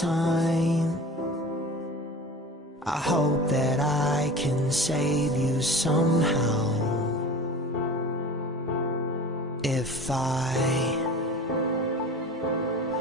time. I hope that I can save you somehow. If I,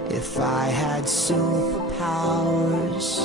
if I had superpowers,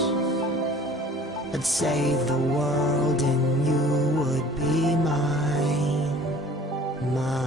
I'd save the world and you would be mine, mine.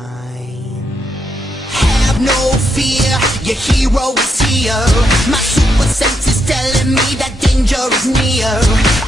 Have no fear, your hero is here. My super sense is telling me that danger is near.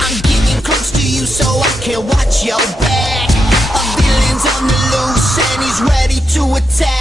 I'm getting close to you so I can watch your back. A villain's on the loose and he's ready to attack.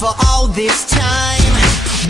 For all this time.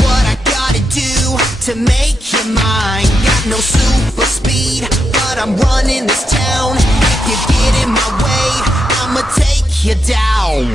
What I gotta do to make you mine? Got no super speed, but I'm running this town. If you get in my way, I'ma take you down.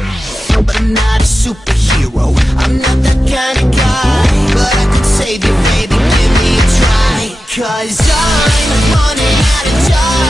But I'm not a superhero, I'm not that kind of guy. But I could save you, baby, give me a try. Cause I'm running out of time.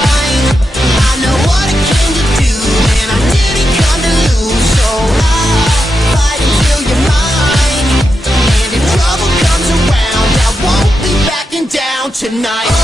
Tonight.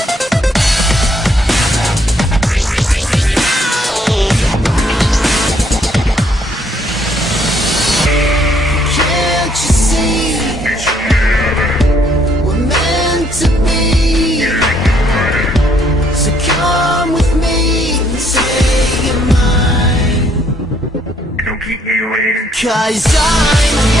Cause I'm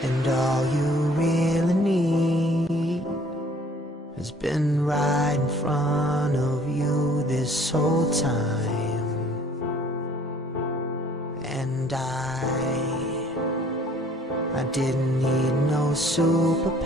And all you really need has been right in front of you this whole time. And I, I didn't need no superpowers.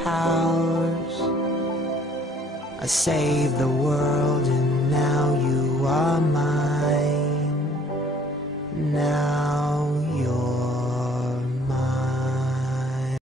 I saved the world and now you are